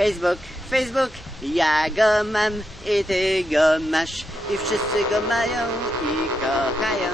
Facebook, Facebook, ja go mam i ty go masz i wszyscy go mają i kochają.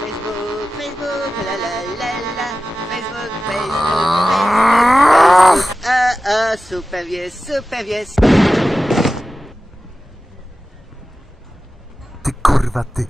Facebook, Facebook, la la la la, Facebook, Facebook, Facebook, O, o, super jest, super jest. Ty kurwa ty.